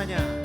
看见。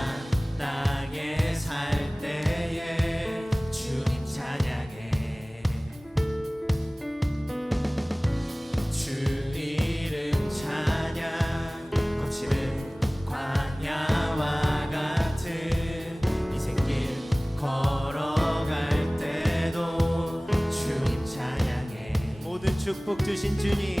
축복 주신 주님.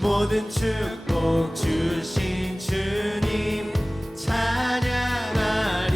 모든 축복 주신 주님 찬양하리.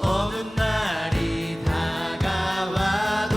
어느 날이 다가와도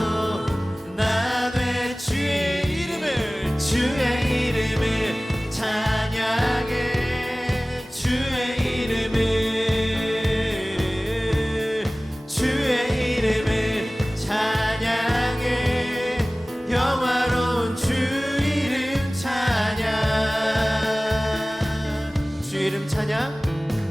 나의 주의 이름을 주의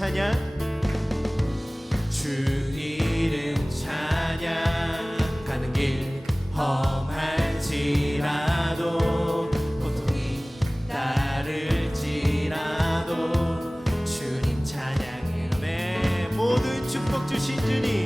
찬양? 주 이름 찬양. 가는 길 험할지라도 고통이 따를지라도 주님 찬양해 네, 모든 축복 주신 주님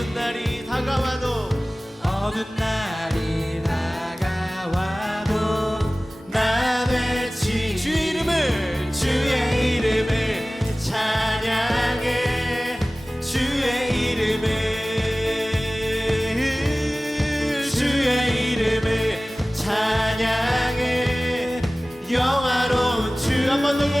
주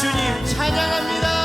주님 찬양합니다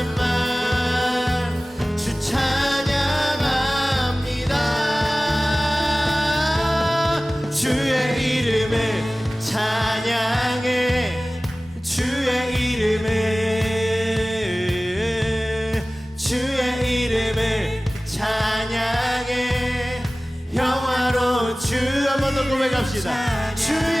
고백합시다. 주의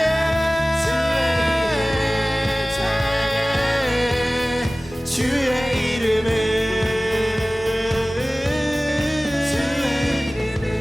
주의 이름을.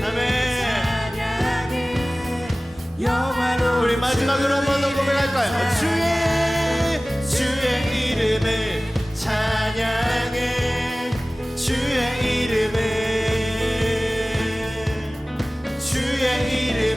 아멘. 우리 마지막으로 한 번 더 고백할까요? 주의 주의 이름을 찬양해. 주의 이름을. 주의 이름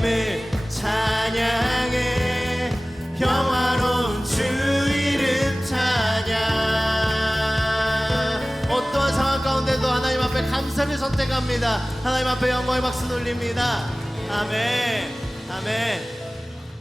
선택합니다. 하나님 앞에 영광의 박수 돌립니다. 아멘. 아멘.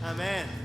아멘.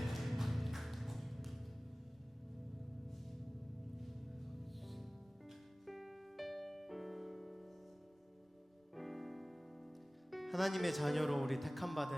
하나님의 자녀로 우리 택함 받은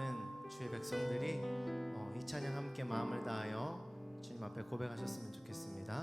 주의 백성들이 어, 이 찬양 함께 마음을 다하여 주님 앞에 고백하셨으면 좋겠습니다.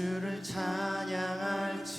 주를 찬양할지라.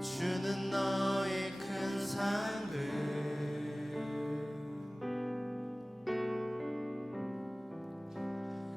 주는 너의 큰 상을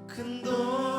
큰도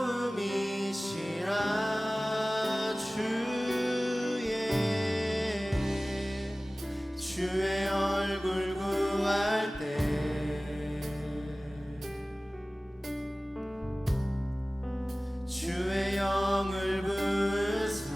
주의 영을 부르사,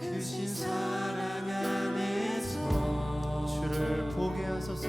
그신 사랑 안에서. 주를 보게 하소서.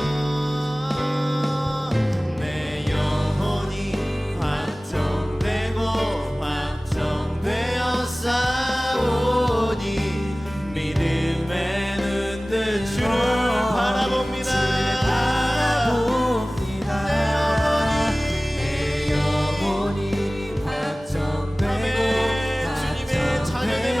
주